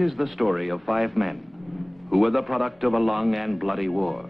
This is the story of five men who were the product of a long and bloody war.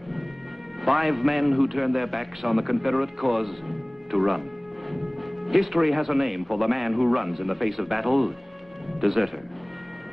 Five men who turned their backs on the Confederate cause to run. History has a name for the man who runs in the face of battle, deserter.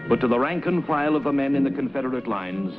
But to the rank and file of the men in the Confederate lines,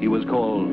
he was called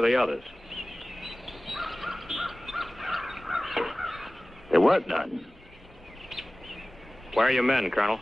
Where the others? There weren't none. Where are your men, Colonel?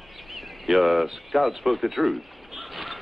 Your scout spoke the truth.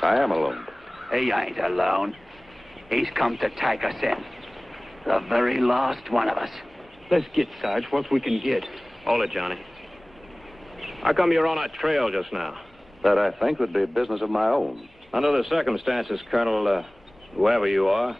I am alone. He ain't alone. He's come to take us in. The very last one of us. Let's get, Sarge, what we can get. Hold it, Johnny. How come you're on our trail just now? That I think would be business of my own. Under the circumstances, Colonel, uh, whoever you are,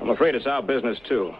I'm afraid it's our business, too.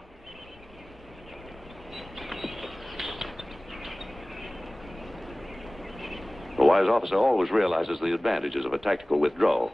A wise officer always realizes the advantages of a tactical withdrawal.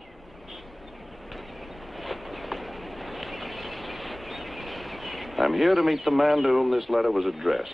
I'm here to meet the man to whom this letter was addressed.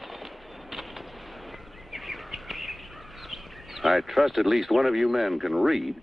I trust at least one of you men can read.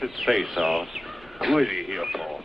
What's it face Saul? Who is he here for?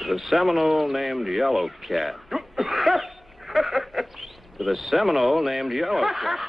To the Seminole named Yellow Cat. to the Seminole named Yellow Cat.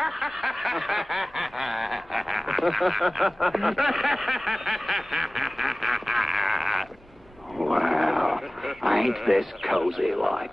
Wow. Ain't this cozy like?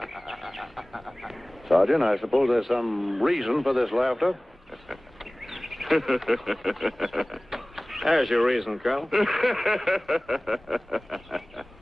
Sergeant, I suppose there's some reason for this laughter. There's your reason, Colonel.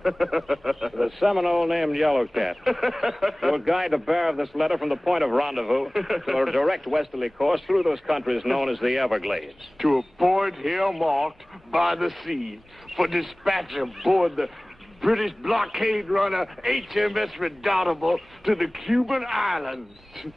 the Seminole named Yellow Cat will guide the bearer of this letter from the point of rendezvous to a direct westerly course through those countries known as the Everglades. To a port here marked by the sea for dispatch aboard the British blockade runner HMS Redoubtable to the Cuban Islands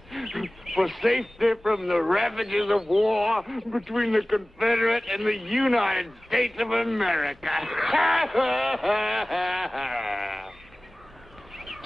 for safety from the ravages of war between the Confederate and the United States of America.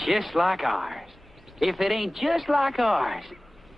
just like ours. If it ain't just like ours.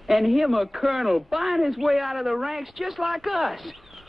And him a colonel buying his way out of the ranks just like us.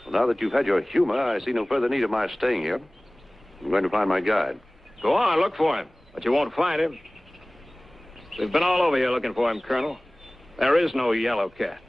Well, now that you've had your humor, I see no further need of my staying here. I'm going to find my guide. Go on, look for him. But you won't find him. We've been all over here looking for him, Colonel. There is no yellow cat.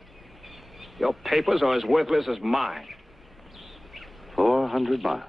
Your papers are as worthless as mine. 400 miles.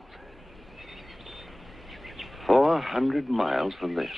400 miles from this.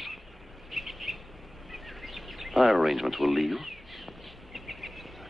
My arrangements will leave.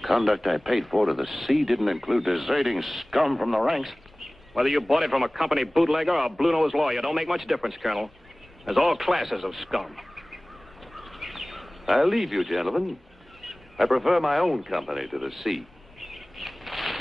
The conduct I paid for to the sea didn't include deserting scum from the ranks. Whether you bought it from a company bootlegger or a blue-nosed lawyer don't make much difference, Colonel. There's all classes of scum. I'll leave you, gentlemen. I prefer my own company to the sea.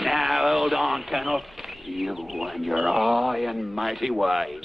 Now, hold on, Colonel. You and your high and mighty ways.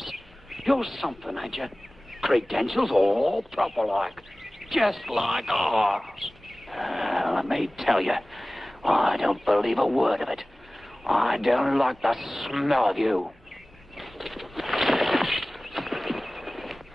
You're something, ain't you? Credentials all proper like. Just like ours. Uh, let me tell you, I don't believe a word of it. I don't like the smell of you.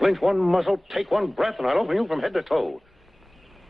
Flinch one muzzle, take one breath, and I'll open you from head to toe.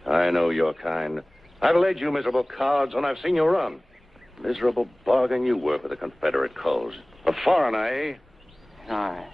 I know your kind. I've led you miserable cards, and I've seen you run. Miserable bargain you were for the Confederate cause. A foreigner, eh? Aye.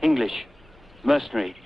English. Mercenary.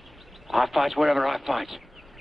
I fight wherever I fight.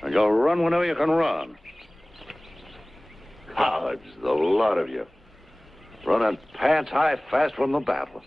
And you'll run whenever you can run. Cowards, the lot of you. Running pants high fast from the battle.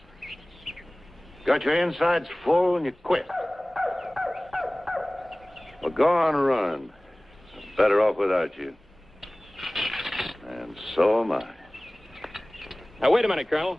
Got your insides full and you quit. Well, go on running. I'm better off without you. And so am I. Now, wait a minute, Colonel.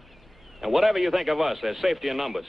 And whatever you think of us, there's safety in numbers.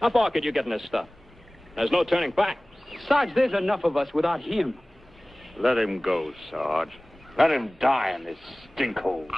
How far could you get in this stuff? There's no turning back. Sarge, there's enough of us without him. Let him go, Sarge. Let him die in this stinkhole.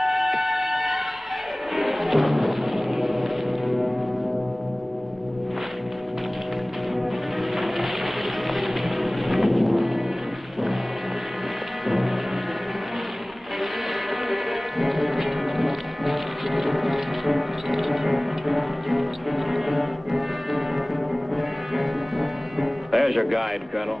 There's your guide, Colonel.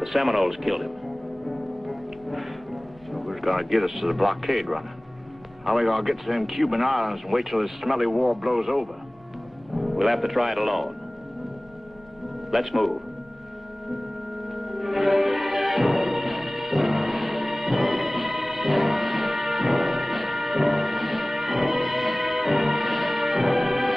The Seminoles killed him. So who's gonna get us to the blockade runner? How are we gonna get to them Cuban islands and wait till this smelly war blows over? We'll have to try it alone. Let's move.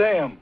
Them?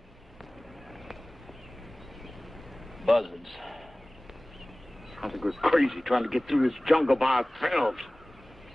Buzzards. I think we're crazy trying to get through this jungle by ourselves.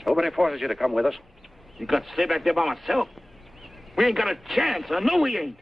Nobody forces you to come with us. You got to stay back there by myself. We ain't got a chance. I know we ain't.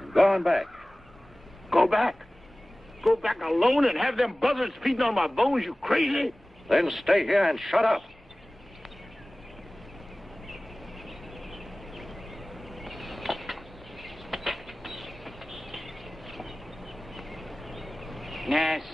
I'm going back. Go back. Go back alone and have them buzzards feeding on my bones, you crazy? Then stay here and shut up.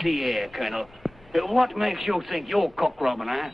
See here, Colonel. What makes you think you're cock robin, eh?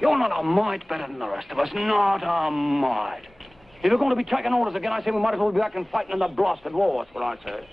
You're not a mite better than the rest of us. Not a mite. If you're going to be taking orders again, I say we might as well be back and fighting in the blasted war. That's what I say.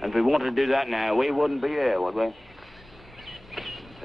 And if we wanted to do that now, we wouldn't be here, would we?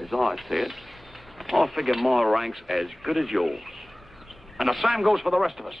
As I see it, I figure my rank's as good as yours. And the same goes for the rest of us.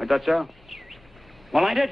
Ain't that so? Well, ain't it?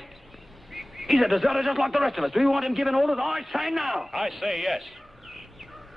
He's a deserter just like the rest of us. Do you want him giving orders? I say no. I say yes.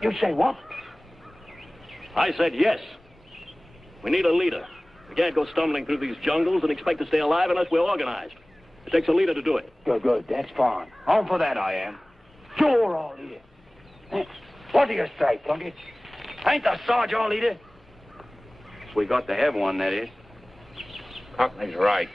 You say what? I said yes. We need a leader. We can't go stumbling through these jungles and expect to stay alive unless we're organized. It takes a leader to do it. Good, good. That's fine. On for that, I am. Sure, all leader. What do you say, Plunkett? Ain't the Sarge our leader? We got to have one, that is. Cockney's right.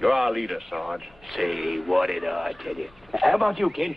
You're our leader, Sarge. See, what did I tell you? How about you, kid?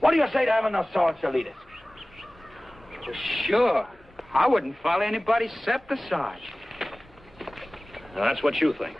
What do you say to having the Sarge to lead us? Sure. I wouldn't follow anybody except the Sarge. Now, that's what you think.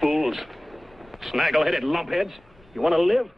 Fools. Snaggle-headed lumpheads. You want to live?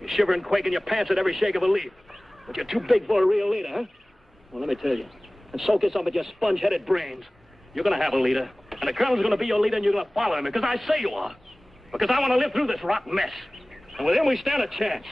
You shiver and quake in your pants at every shake of a leaf. But you're too big for a real leader, huh? Well, let me tell you. And soak this up with your sponge-headed brains. You're going to have a leader. And the colonel's going to be your leader, and you're going to follow him, because I say you are. Because I want to live through this rotten mess. And with him, we stand a chance.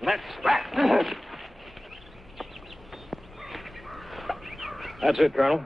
And that's that. That's it, Colonel.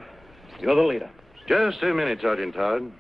You're the leader. Just a minute, Sergeant Todd.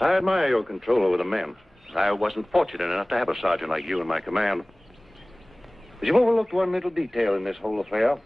I admire your control over the men. I wasn't fortunate enough to have a sergeant like you in my command. But you've overlooked one little detail in this whole affair.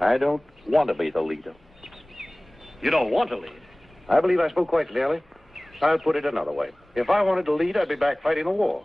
I don't want to be the leader. You don't want to lead. I believe I spoke quite clearly. I'll put it another way. If I wanted to lead, I'd be back fighting the war.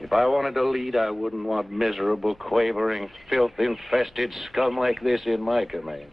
If I wanted to lead, I wouldn't want miserable, quavering, filth-infested scum like this in my command.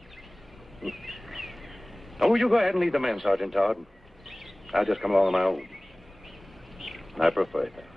Oh, you go ahead and lead the men, Sergeant Todd. I'll just come along on my own. I prefer that.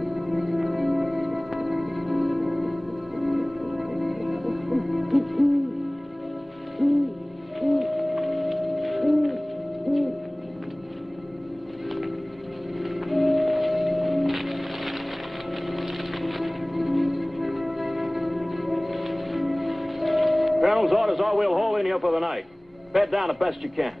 Best you can.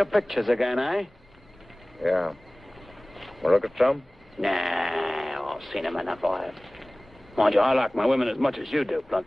Your pictures again, eh? Yeah. Want to look at some? Nah, I've seen 'em enough, I have. Mind you, I like my women as much as you do, Plunk.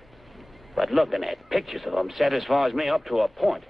But looking at pictures of 'em satisfies me up to a point.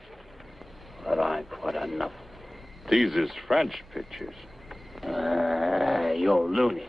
But I ain't quite enough. These is French pictures. Ah, you're loony.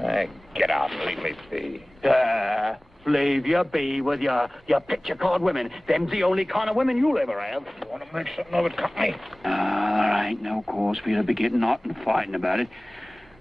Hey, get out and leave me be. Ah, leave you be with your, your picture card women. Them's the only kind of women you'll ever have. You want to make something of it, Cockney? Ah, there ain't no cause for you to be getting hot and fighting about it.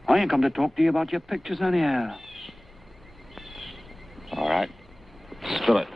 I ain't come to talk to you about your pictures anyhow. All right. Spill it.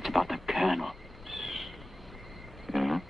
It's about the colonel. Yeah?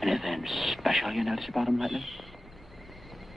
Anything special you notice about him lately?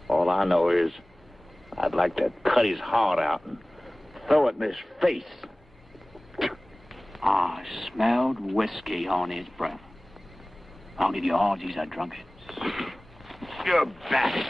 All I know is I'd like to cut his heart out and throw it in his face. I smelled whiskey on his breath. I'll give you all these a drunkard. You're back.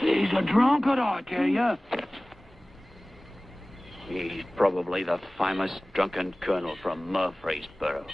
He's a drunkard, I tell you. He's probably the famous drunken colonel from Murfreesboro.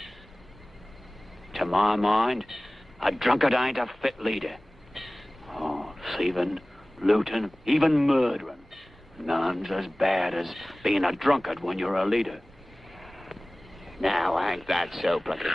To my mind, a drunkard ain't a fit leader. Oh, thieving, looting, even murdering. None's as bad as being a drunkard when you're a leader. Now, ain't that so, Plunkett?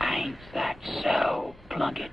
Ain't that so, Plunkett?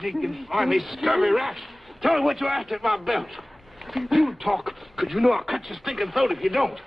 Sneaking, slimy, scurvy rat. Tell me what you're after at my belt. You talk, because you know I'll cut your stinking throat if you don't.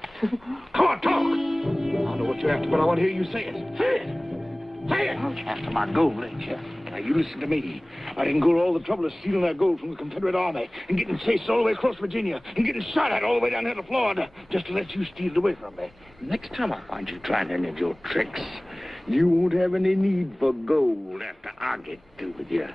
Come on, talk. I know what you're after, but I want to hear you say it. Say it. Say it. After my gold, ain't you? Now, you listen to me. I didn't go to all the trouble of stealing that gold from the Confederate Army and getting chased all the way across Virginia and getting shot at all the way down here to Florida just to let you steal it away from me. Next time I find you trying any of your tricks, you won't have any need for gold after I get through with you.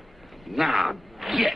Now, get.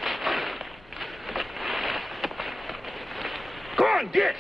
Go on, get.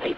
Hey,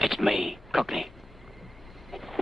It's me, Cockney.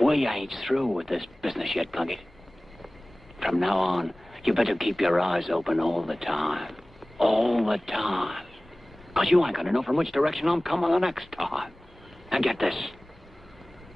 We ain't through with this business yet, Plunkett. From now on, you better keep your eyes open all the time. All the time. Because you ain't gonna know from which direction I'm coming the next time. And get this.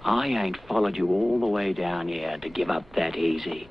I ain't followed you all the way down here to give up that easy.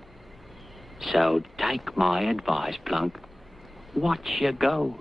So take my advice, Plunk. Watch your gold.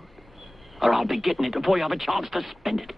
Or I'll be getting it before you have a chance to spend it.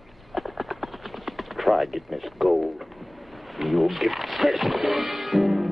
Try getting this gold. You'll get this.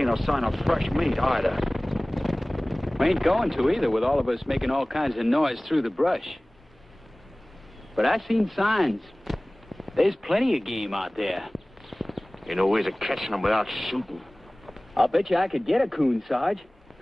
Seen no sign of fresh meat either. We ain't going to either with all of us making all kinds of noise through the brush. But I've seen signs. There's plenty of game out there. Ain't no ways of catching them without shooting. I'll bet you I could get a coon, Sarge.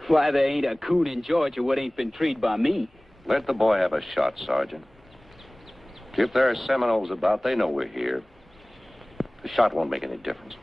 Why, there ain't a coon in Georgia what ain't been treed by me. Let the boy have a shot, Sergeant. If there are Seminoles about, they know we're here. The shot won't make any difference.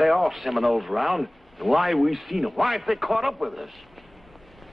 They are Seminoles around. And why we seen them? Why if they caught up with us?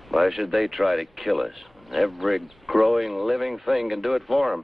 Why should they try to kill us? Every growing living thing can do it for them.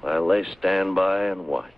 While they stand by and watch.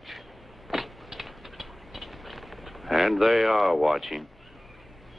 And they are watching.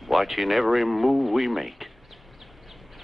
Watching every move we make.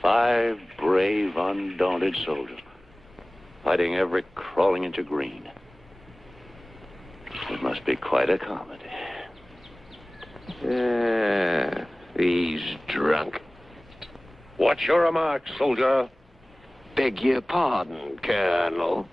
Five brave, undaunted soldiers. Fighting every crawling inch of green. It must be quite a comedy. Yeah, he's drunk. What's your remark, soldier? Beg your pardon, Colonel.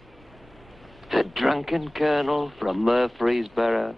The drunken colonel from Murfreesboro?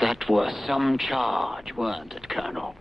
That was some charge, weren't it, Colonel?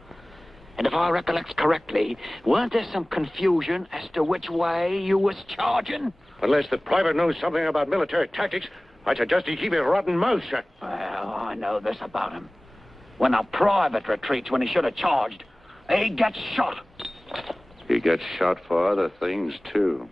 And if I recollect correctly, weren't there some confusion as to which way you was charging? Unless the private knows something about military tactics, I suggest he keep his rotten mouth shut. Well, I know this about him. When a private retreats when he should have charged, he gets shot. He gets shot for other things, too.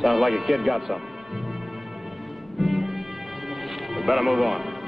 Sounds like a kid got something. We better move on.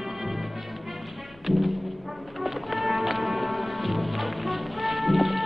You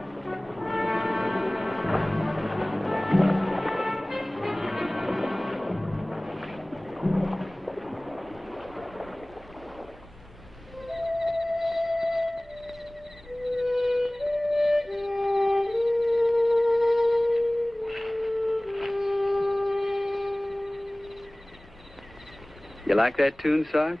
like that tune, Sarge?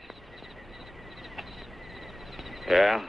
Yeah,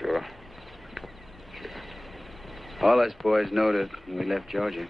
sure. sure. All us boys knowed it when we left Georgia.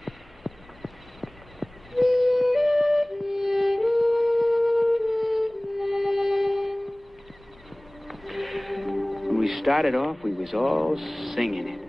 When we started off, we was all singing it.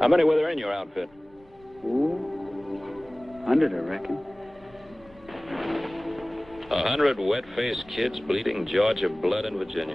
How many were there in your outfit? Ooh, hundred, I reckon. Hundred wet-faced kids bleeding Georgia blood in Virginia.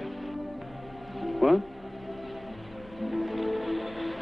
What?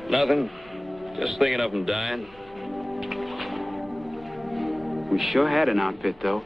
Nothing. Just thinking of them dying. We sure had an outfit, though.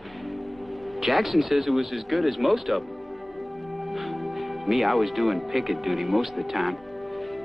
Jackson says it was as good as most of them. Me, I was doing picket duty most of the time.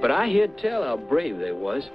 But I heard tell how brave they was.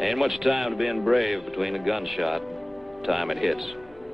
Ain't much time to being brave between a gunshot. Time it hits.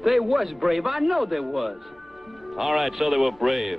They was brave. I know they was. All right, so they were brave.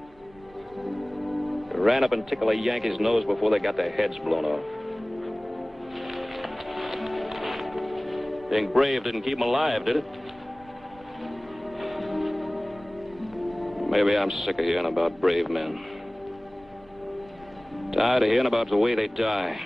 They ran up and tickled a Yankee's nose before they got their heads blown off. Being brave didn't keep them alive, did it? Maybe I'm sick of hearing about brave men. Tired of hearing about the way they die.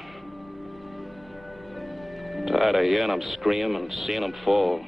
Tired of hearing them scream and seeing them fall.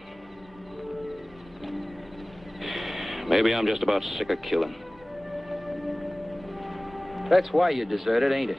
Maybe I'm just about sick of killing. That's why you deserted, ain't it?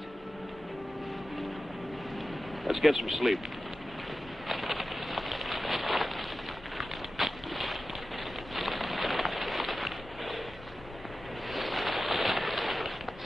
Let's get some sleep.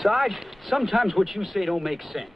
Sarge, sometimes what you say don't make sense.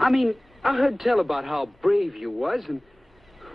I mean, I heard tell about how brave you was, and,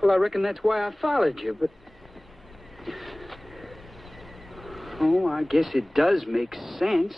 well, I reckon that's why I followed you, but... Oh, I guess it does make sense.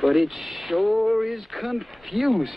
But it sure is confusing.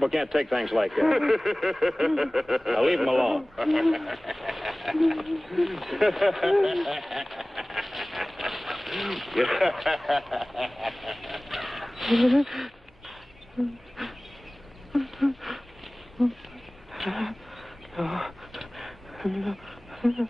people can't take things like that. now leave them alone.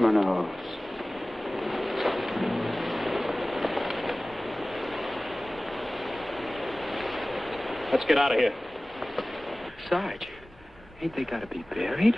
Seminoles. Let's get out of here. Sarge, ain't they got to be buried?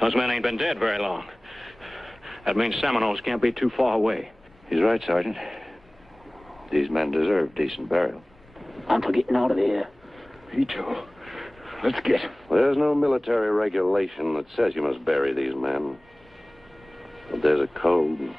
Those men ain't been dead very long. That means Seminoles can't be too far away. He's right, Sergeant. These men deserve decent burial. I'm for getting out of here. Me too. Let's get. There's no military regulation that says you must bury these men. But there's a code,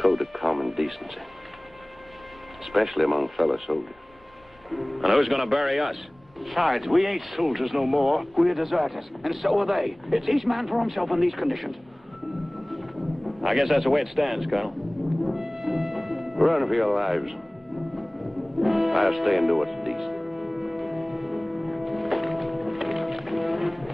code of common decency. Especially among fellow soldiers. And who's going to bury us? Besides, we ain't soldiers no more. We're deserters, and so are they. It's each man for himself in these conditions. I guess that's the way it stands, Colonel. Run for your lives. I'll stay and do what's decent.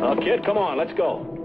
Now, kid, come on, let's go.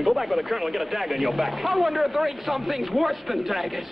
And go back with the colonel and get a dagger in your back. I wonder if there ain't some things worse than daggers.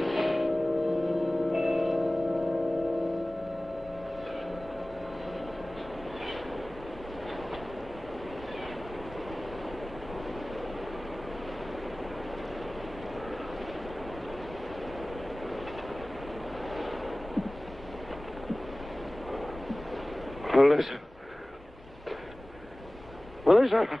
Melissa!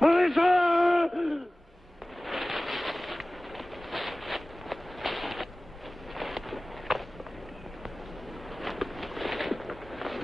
Melissa!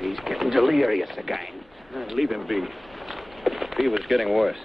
He's getting delirious again. Uh, leave him be. Fever's getting worse.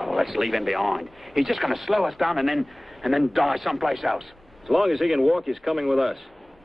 Oh, let's leave him behind. He's just going to slow us down and then and then die someplace else. As long as he can walk, he's coming with us.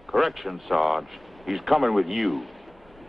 Correction, Sarge. He's coming with you.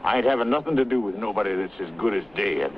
I ain't having nothing to do with nobody that's as good as dead.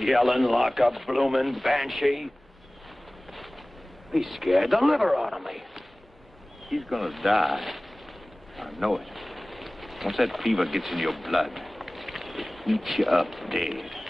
Yelling like a bloomin' banshee. He scared the liver out of me. He's gonna die. I know it. Once that fever gets in your blood, it eats you up dead.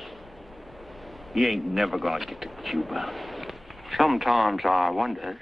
He ain't never gonna get to Cuba. Sometimes I wonder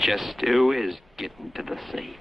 just who is getting to the sea.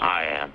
I am.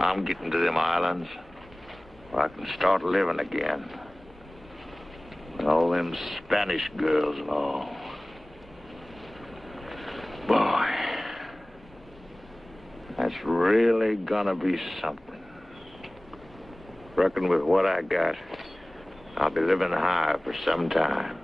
I'm getting to them islands where I can start living again. With all them Spanish girls and all. Boy, that's really gonna be something. Reckon with what I got, I'll be living high for some time.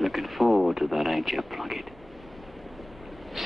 Looking forward to that, ain't you, Plunkett?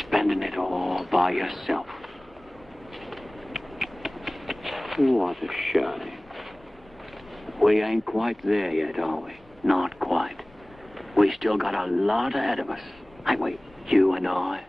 Spending it all by yourself. What a shame. We ain't quite there yet, are we? Not quite. We still got a lot ahead of us, ain't we? You and I.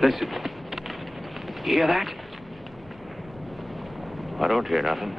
Listen. You hear that? I don't hear nothing.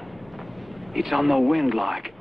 It's on the wind like.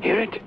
Hear it?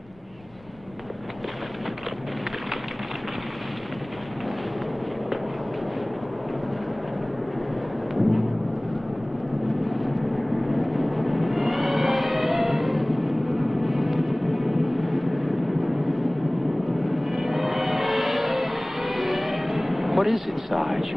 What is it, Sarge?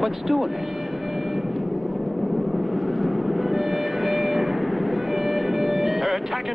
What's doing it?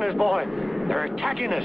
Us, boy. They're attacking us.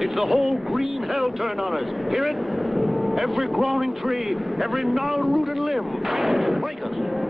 It's the whole green hell turned on us. Hear it? Every groaning tree, every gnarled root and limb. Break us.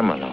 Seminoles.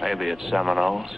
Maybe it's Seminoles.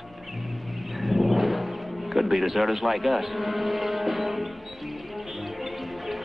Could be deserters like us.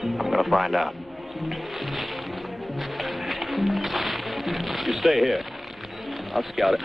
I'm gonna find out. You stay here. I'll scout it.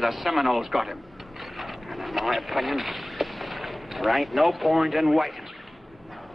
Me, the Seminoles got him. And in my opinion, there ain't no point in waiting.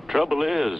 Trouble is,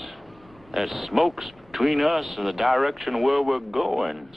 there's smokes between us and the direction where we're going.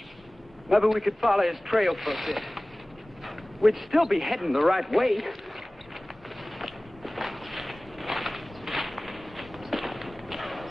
Maybe we could follow his trail for a bit. We'd still be heading the right way.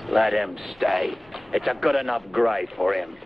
Let him stay. It's a good enough grave for him.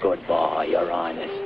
Goodbye, Your Highness.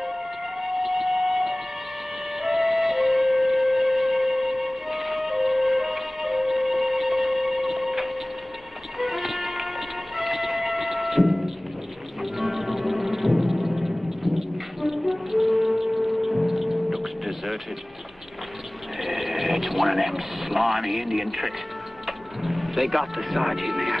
They got the Sarge in there.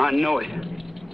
I know it.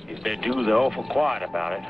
If they do, they're awful quiet about it.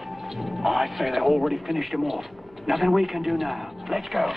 I say they already finished him off. Nothing we can do now. Let's go.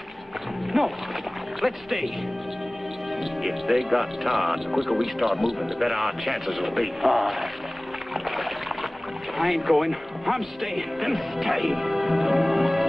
No, let's stay. If they got Todd, the quicker we start moving, the better our chances will be. I ain't going. I'm staying. Then stay.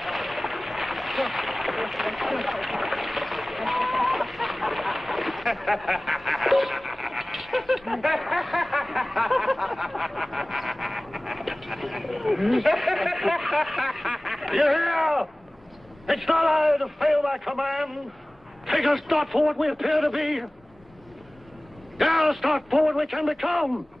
Down!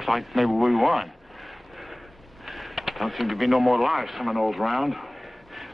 Looks like maybe we won. Don't seem to be no more live Seminoles round.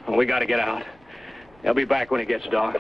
Well, we gotta get out. They'll be back when it gets dark.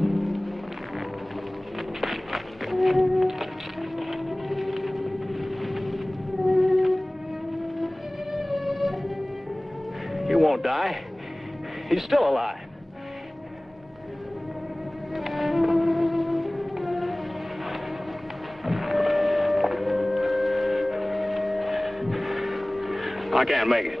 I can't make it.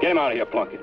Get him out of here, Plunkett.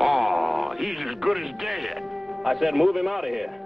Oh, he's as good as dead. I said move him out of here.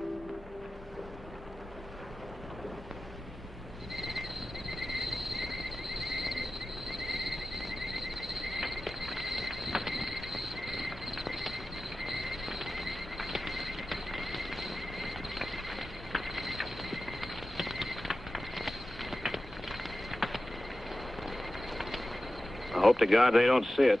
God they don't see it.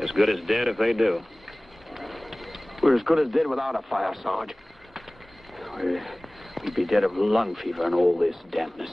As good as dead if they do. We're as good as dead without a fire, Sarge. We're, we'd be dead of lung fever and all this dampness.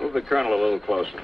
Move the colonel a little closer.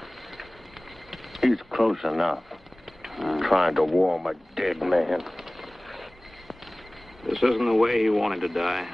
He's close enough. Hmm. Trying to warm a dead man. This isn't the way he wanted to die.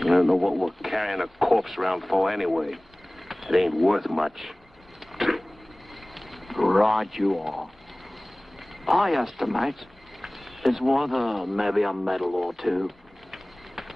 I don't know what we're carrying a corpse around for anyway. It ain't worth much. Right you are. I estimate it's worth uh, maybe a medal or two.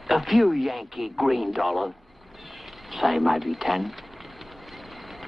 A few Yankee green dollars. Say maybe ten.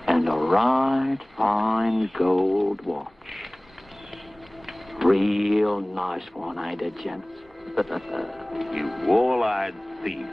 And a right fine gold watch. Real nice one, ain't it, gents? You wall-eyed thief.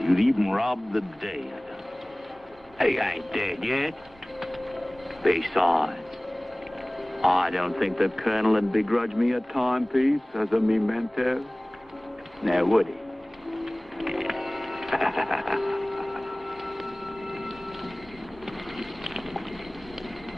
You'd even rob the dead. He ain't dead yet. Besides, I don't think the colonel would begrudge me a timepiece as a memento. Now, would he?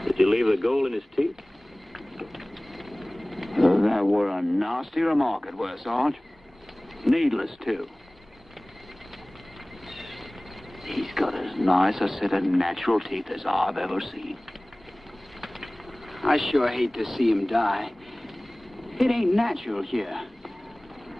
Did you leave the gold in his teeth? that were a nasty remark, it were, Sarge. Needless, too. He's got as nice a set of natural teeth as I've ever seen. I sure hate to see him die. It ain't natural here.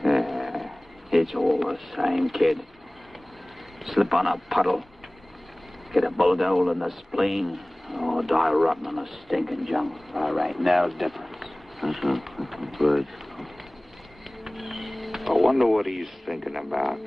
Eh, it's all the same, kid. Slip on a puddle, get a bullet hole in the spleen, or die rotten in a stinking jungle. All right, now's difference. Good. I wonder what he's thinking about.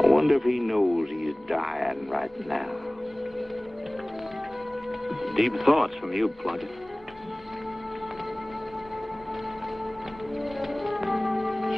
I wonder if he knows he's dying right now. Deep thoughts from you, Plunkett.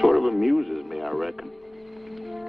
Sort of amuses me, I reckon.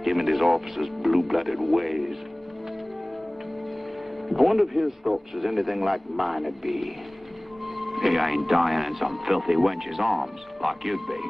Him and his officers' blue-blooded ways. I wonder if his thoughts is anything like mine would be. He ain't dying in some filthy wench's arms, like you'd be.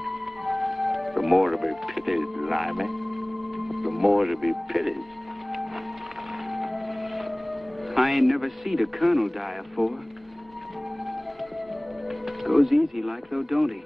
The more to be pitied, Limey. The more to be pitied. I ain't never seen a colonel die afore. Goes easy like though, don't he?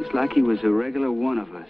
Just like he was a regular one of us.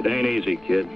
It ain't easy, kid.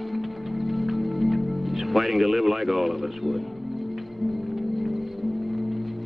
He's fighting to live like all of us would.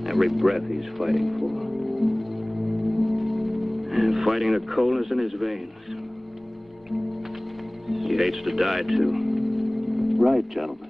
Every breath he's fighting for. And fighting the coldness in his veins. He hates to die, too. Right, gentlemen.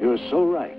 You're so right.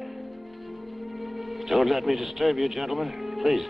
Don't let me disturb you, gentlemen. Please.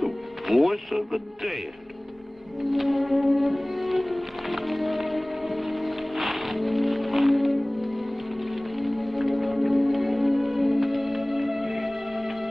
The voice of the dead.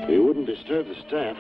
You wouldn't disturb the staff.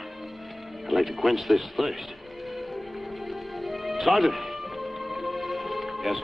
I'd like to quench this thirst. Sergeant. Yes?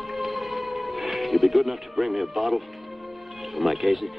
You'd be good enough to bring me a bottle for my Casey.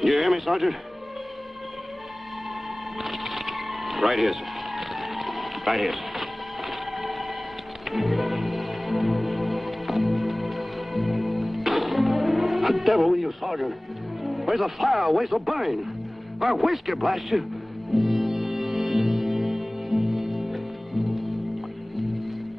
You hear me, Sergeant? Right here, sir. Right here, sir. The devil with you, Sergeant. Where's the fire? Where's the burn? Or whiskey, blast you.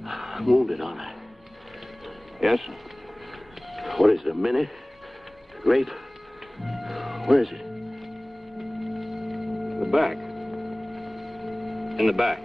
I'm wounded, aren't I? Yes? What is it, a minute? Grape? Where is it? In The back. In the back.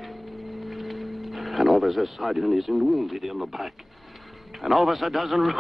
An officer sergeant isn't wounded in the back. An officer doesn't.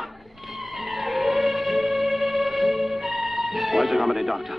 Where's the company doctor?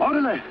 Orderly!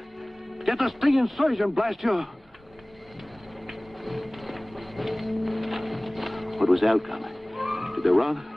Get the stinging surgeon, blast you! What was the outcome? Did they run?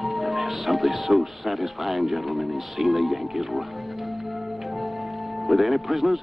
There's something so satisfying, gentlemen, in seeing the Yankees run. Were there any prisoners?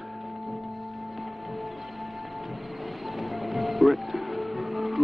Re-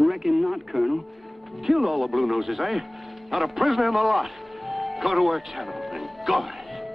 reckon not, Colonel. Killed all the blue noses, eh? Not a prisoner in the lot. Go to work, gentlemen. Go.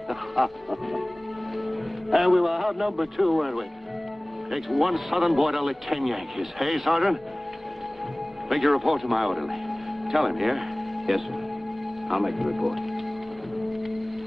and we were outnumbered, too, weren't we? Takes one southern boy to lick ten Yankees. Hey, Sergeant? Make your report to my orderly. Tell him here. Yes, sir. I'll make the report.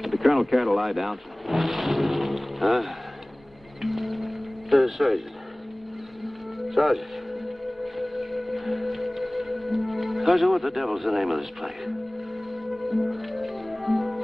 Would the colonel care to lie down? Huh? Uh, Sergeant. Sergeant. Sergeant, what the devil's the name of this place?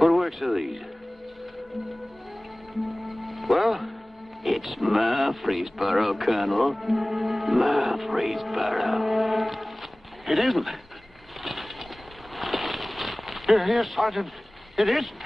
What works are these? Well? It's Murfreesboro, Colonel. Murfreesboro. It isn't. Here, here, Sergeant. It isn't.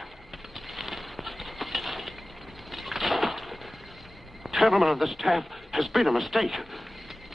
Gentlemen of the staff, has been a mistake.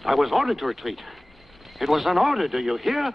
I was ordered to retreat. It was an order, do you hear?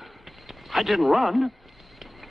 I didn't run.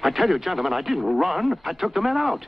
I tell you, gentlemen, I didn't run. I took the men out.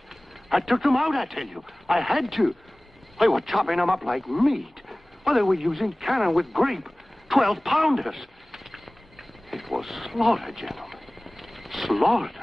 I took them out, I tell you. I had to. They were chopping them up like meat. Well, they were using cannon with grape. Twelve pounders. It was slaughter, gentlemen. Slaughter.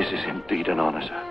This is indeed an honor, sir.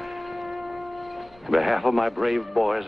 On behalf of my brave boys,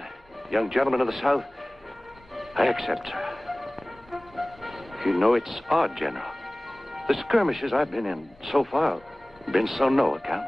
young gentlemen of the South, I accept, sir. You know, it's odd, General. The skirmishes I've been in so far have been so no account.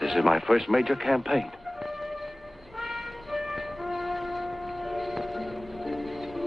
This is my first major campaign.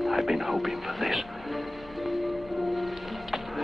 I've been hoping for this.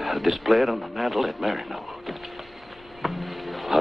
I'll display it on the mantle at Marino.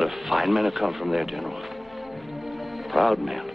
A lot of fine men have come from there, General. Proud men.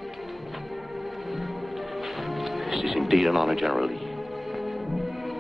This is indeed an honor, General Lee.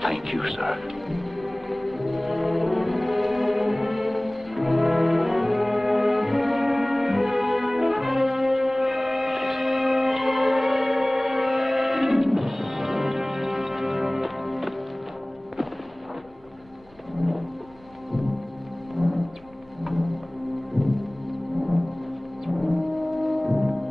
Thank you, sir.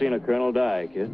Seen a colonel die, kid.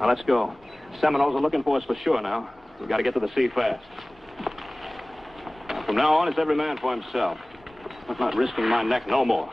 Now, let's go. Seminoles are looking for us for sure now. We've got to get to the sea fast. From now on, it's every man for himself. I'm not risking my neck no more.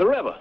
The river.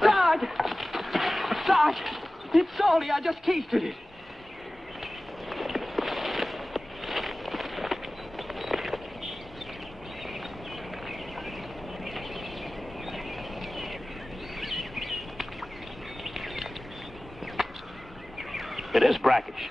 Sarge! Sarge! It's salty. I just tasted it. It is brackish.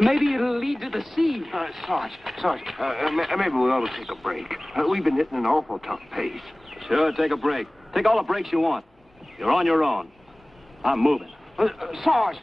Maybe it'll lead to the sea. Uh, Sarge, Sarge, uh, uh, maybe we ought to take a break. Uh, we've been hitting an awful tough pace. Sure, take a break. Take all the breaks you want. You're on your own. I'm moving. Uh, uh, Sarge!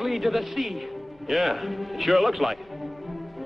Lead to the sea. Yeah, it sure looks like it.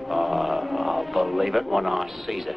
Uh, I'll believe it when I sees it.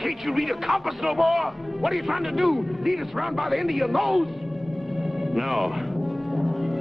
Can't you read a compass no more? What are you trying to do? Lead us around by the end of your nose? No.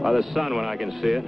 By the sun when I can see it.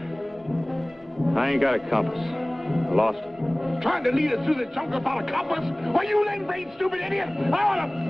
I ain't got a compass. I lost it. Trying to lead us through the jungle without a compass? Why, you lame brain stupid idiot! I ought to...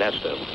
Of them.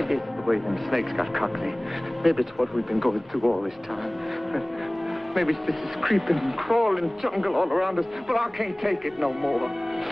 Maybe it's the way them snakes got Cockney. Maybe it's what we've been going through all this time. Maybe it's this creeping and crawling jungle all around us, but I can't take it no more.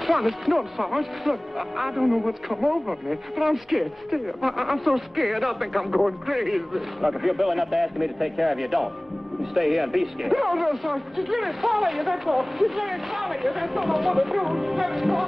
Honest, no, Sarge. Look, I, I don't know what's come over me, but I'm scared still. I, I'm so scared I think I'm going crazy. Look, if you're Bill enough to ask me to take care of you, don't. You stay here and be scared. No, no, Sarge. Just let it follow you, that's all. Just let me follow you. That's all I want to do. Let me follow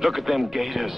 look at them gators.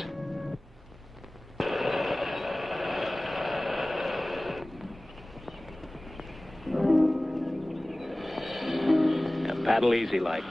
Now paddle easy like.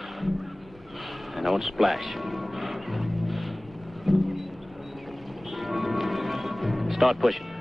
And don't splash. Start pushing.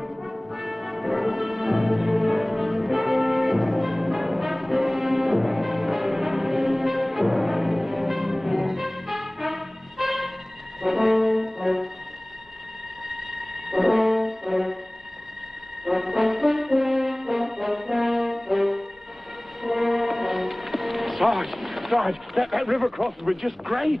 That, river crossing was just great.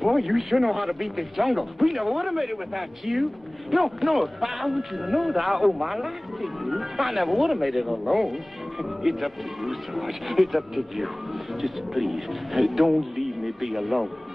Boy, you sure know how to beat this jungle. We never would have made it without you. No, no, I want you oh, to know that I owe my life to you. I never would have made it alone. It's up to you, Sarge. It's up to you. Just please, don't leave me be alone.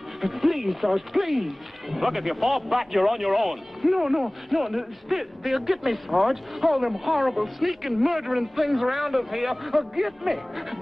Please, Sarge, please. Look, if you fall back, you're on your own. No, no, no, no they, they'll get me, Sarge. All them horrible, sneaking, murdering things around us here will get me.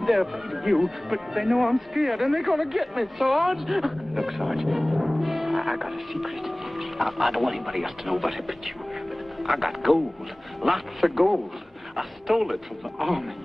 They're afraid of you, but they know I'm scared, and they're gonna get me, Sarge. Look, Sarge, I, I got a secret. I, I don't want anybody else to know about it but you. I got gold, lots of gold. I stole it from the army.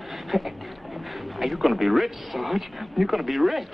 Are you gonna be rich, Sarge? You're gonna be rich.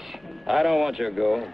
I don't want your gold.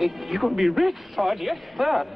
You're gonna be rich, Sarge. Yes, sir.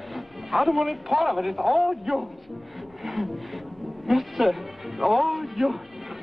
I don't want any part of it. It's all yours. Yes, sir. It's all yours.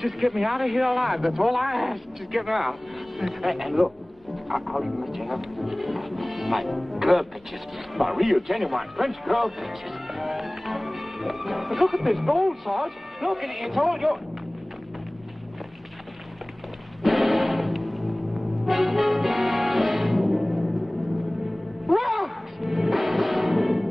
Just get me out of here alive. That's all I ask. Just get me out. And, and look, I, I'll even let you have my girl pictures. My real, genuine French girl pictures. Look at this gold, Sarge. Look, it- it's all yours.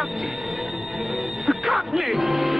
Cockney! Cockney! Cockney,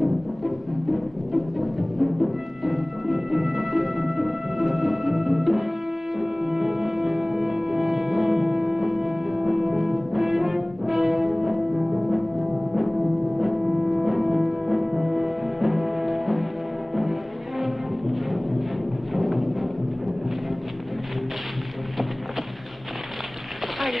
you.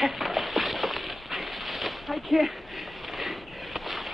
I can't.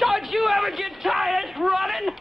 Don't you ever get tired running?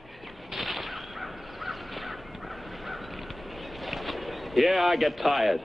Yeah, I get tired.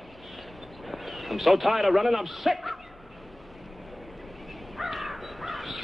I'm so tired of running, I'm sick.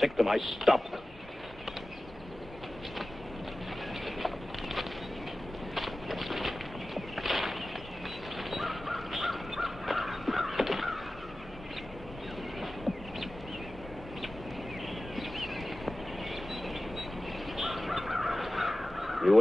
Sick to my stomach.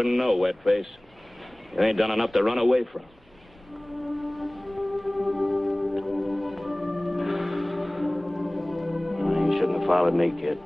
Wouldn't know, wet face. You ain't done enough to run away from. You shouldn't have followed me, kid.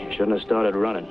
You shouldn't have started running.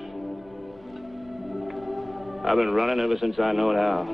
I've been running ever since I know how.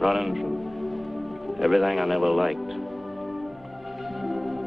Running from everything I never liked.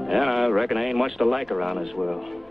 And I reckon I ain't much to like around this world.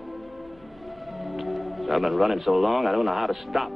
I've been running so long, I don't know how to stop.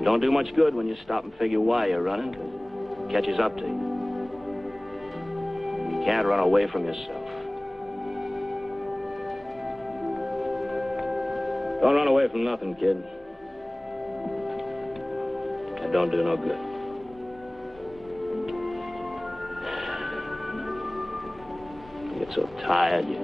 It don't do much good when you stop and figure why you're running, 'cause it catches up to you. You can't run away from yourself. Don't run away from nothing, kid. It don't do no good. You get so tired, you,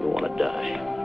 you want to die.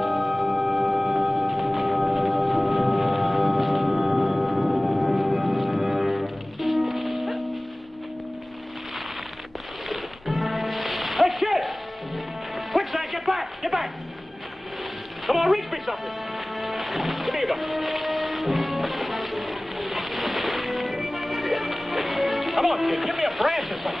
Come on, kid, give me a branch or something.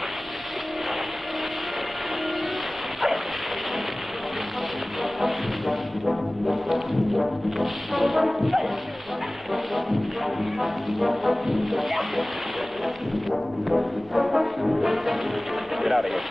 Get out of here.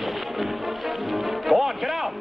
Go on, get out!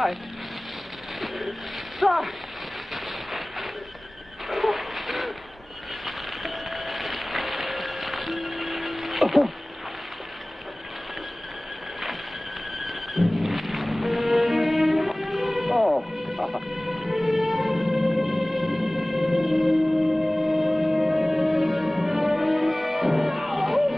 Die.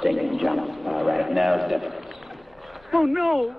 Stinking jump. All right, now's the... Oh, no.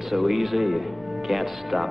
Get so easy, you can't stop.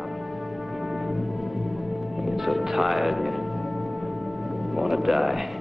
You get so tired, you want to die.